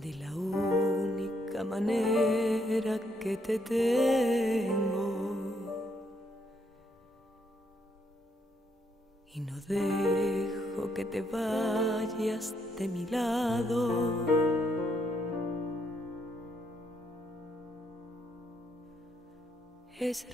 de la única manera que te tengo. Y no dejo que te vayas de mi lado. Es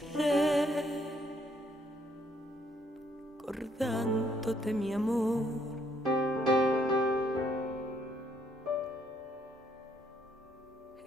recordándote mi amor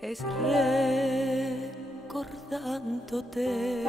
es recordándote.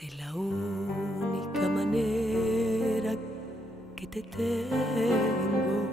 De la única manera que te tengo.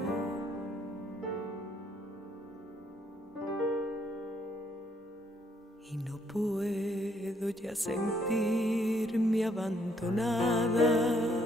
Y no puedo ya sentirme abandonada.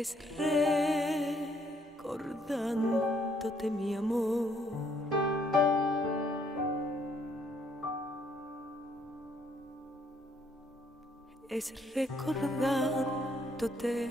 es recordándote mi amor. Es recordándote.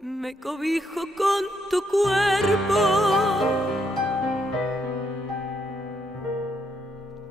Me cobijo con tu cuerpo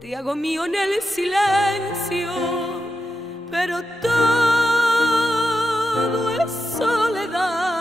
te hago mío en el silencio, pero todo es soledad.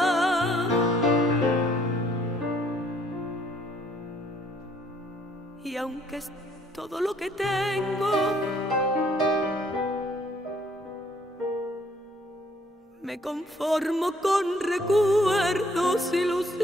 Y aunque es todo lo que tengo, me conformo con recuerdos, ilusiones,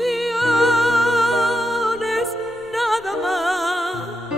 nada más.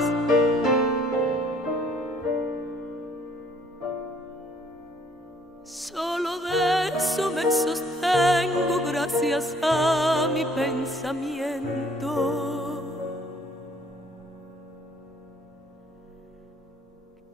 Solo de eso me sostengo gracias a mi pensamiento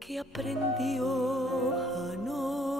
que aprendió a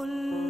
olvidar.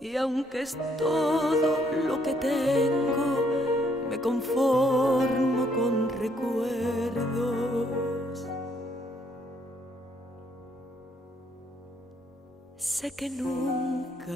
Y aunque es todo lo que tengo, me conformo con recuerdos. Sé que nunca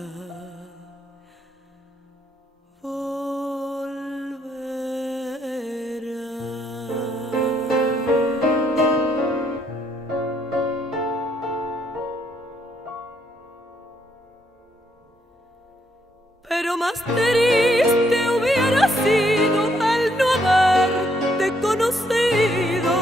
Pero más triste hubiera sido el no haberte conocido.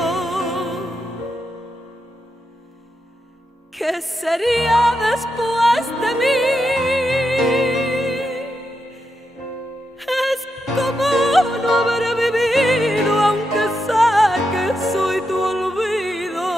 ¿Qué sería después de mí? Es como no haber vivido, aunque sé que soy tu olvido.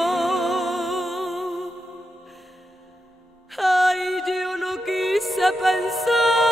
Ay, yo no quise pensar.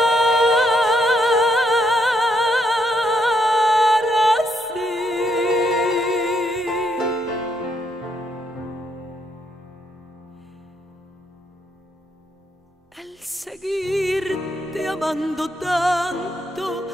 El seguirte amando tanto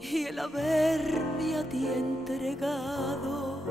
y el haberme a ti entregado.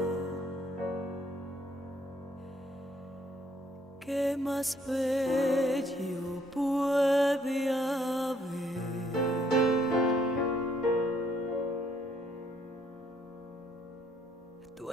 ¿Qué más bello puede haber?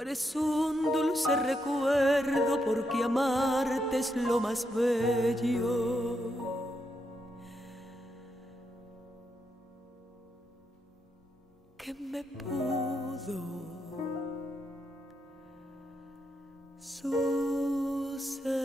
Eres un dulce recuerdo porque amarte es lo más bello. Que me pudo suceder.